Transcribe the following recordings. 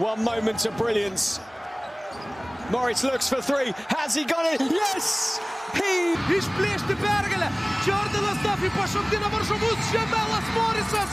One moment of brilliance. Morris looks for three. Has he got it? Yes! He Išplėšti pergalę. Jordanas Duffy pašokdina varžovus. Žemelas Morisas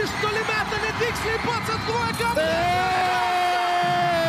iš toli meta netiksliai pats atkovoja kamuolį.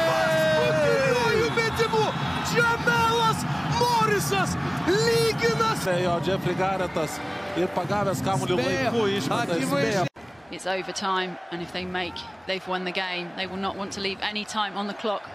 Paskutiniuoju metimu Žemelas Morisas lygina. Jo Jeffrey Garetas ir pagavęs kamuolį Spėjo. laiku išmeta. It's overtime, and if they make, they've won the game. They will not want to leave any time on the clock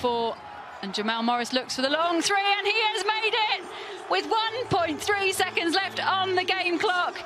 for. And Jamel Morris looks for the long three, and he has made it with 1.3 seconds left on the game clock.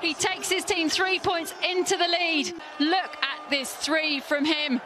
He takes his team three points into the lead. Look at this three from him.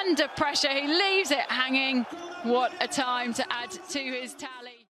Under pressure, he leaves it hanging. What a time to add to his tally.